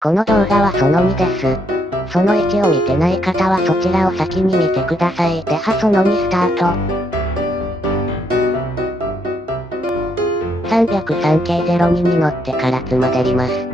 この動画はその2です。その1を見てない方はそちらを先に見てください。ではその2スタート。303系02に乗ってからつまでります。て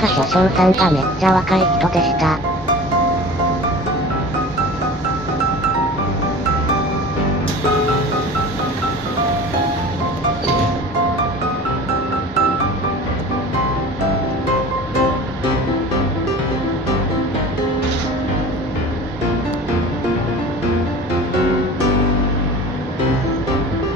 か車掌さんがめっちゃ若い人でした。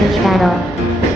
いや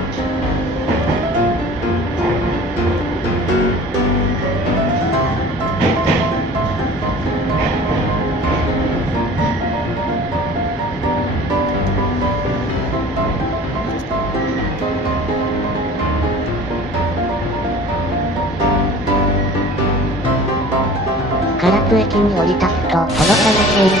早すぎだろ。唐津駅に降り立つと、届かな宣言。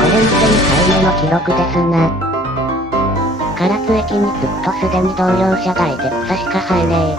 これ見て2回目の記録ですな。唐津駅に着くとすでに同僚者がいて草しか生えねえ。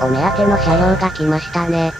お目当ての車両が来ましたね。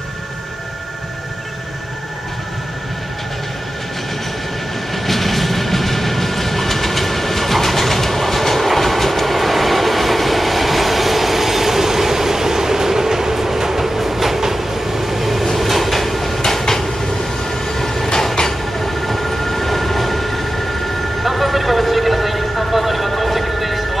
3番乗り場ご注意ください。3番乗り場到着の電車とは、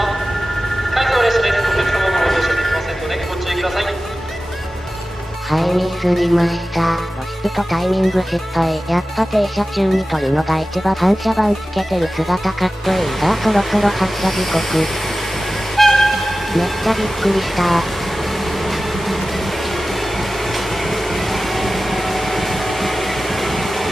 海上列車です。お客様もご乗車できませんので、ご注意ください。はい、ミスりました。露出とタイミング失敗。やっぱ停車中に撮るのが一番反射板つけてる姿かっこいい。さあ、そろそろ発車時刻。めっちゃびっくりした。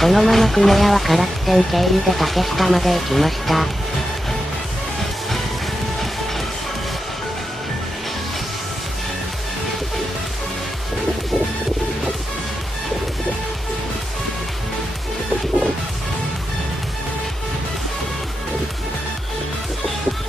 このまま雲屋は唐津線経由で竹下まで行きました。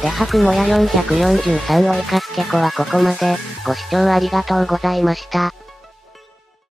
では雲屋443追いかけ子はここまで。ご視聴ありがとうございました。